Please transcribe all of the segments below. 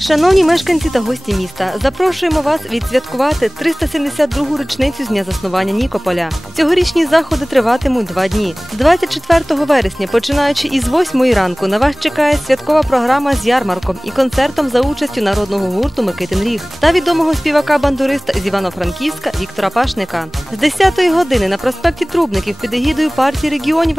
Шановні мешканці та гості міста, запрошуємо вас відсвяткувати 372-гу річницю з дня заснування Нікополя. Цьогорічні заходи триватимуть два дні. З 24 вересня, починаючи із 8 ранку, на вас чекає святкова програма з ярмарком і концертом за участю народного гурту Микитин Ріг та відомого співака-бандуриста з Івано-Франківська Віктора Пашника. З 10 години на проспекті Трубників під егідою партії регіонів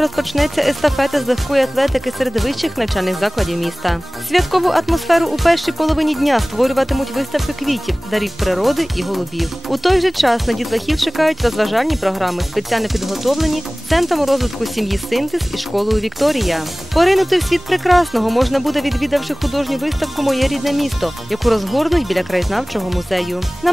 розпочнеться естафета з легкої атлетики серед вищих навчальних закладів міста. Святкову атмосферу у першій половині дня створюватимуть виставки квітів, дарів природи і голубів. У той же час на дітлахів чекають розважальні програми, спеціально підготовлені центром розвитку сім'ї Синтез і школою Вікторія. Поринути в світ прекрасного можна буде відвідавши художню виставку Моє рідне місто, яку розгорнуть біля краєзнавчого музею. На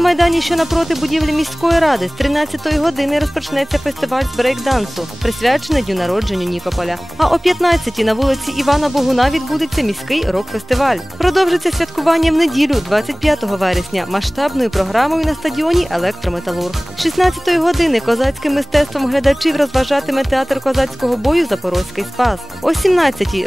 майдані, що напроти будівлі міської ради, з 13-ї години розпочнеться фестиваль з брейкдансу, присвячений дню народженню Нікополя. А о 15-й на вулиці Івана Богуна відбудеться міський рок-фестиваль. Продовжиться святкування в неділю, 25 вересня, масштабною програмою на стадіоні Електрометалург. З 16-ї години козацьким мистецтвом глядачів розважатиме театр козацького бою Запорозький спас. О 17-й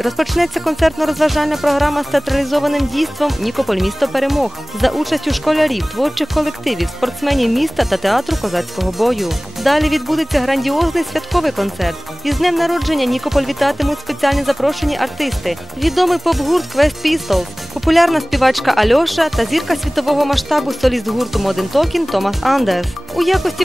розпочнеться концертно-розважальна програма з театралізованим дійством Нікополь місто перемог за участю школярів, творчих колективів, спортсменів міста та театру козацького бою. Далі відбудеться грандіозний святковий концерт. Із днем народження Нікополь вітатимуть спеціальні запрошені артисти. Відомий поп-гурт Quest Pistols, популярна співачка Альоша та зірка світового масштабу соліст гурту Modern Talking Томас Андерс. У якості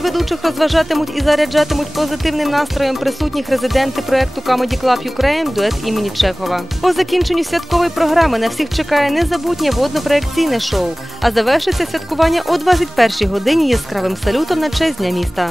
ведучих розважатимуть і заряджатимуть позитивним настроєм присутніх резиденти проекту Comedy Club Ukraine дует імені Чехова. По закінченню святкової програми на всіх чекає незабутнє водно-проекційне шоу, а завершиться святкування о 21 годині яскравим салютом на честь дня міста.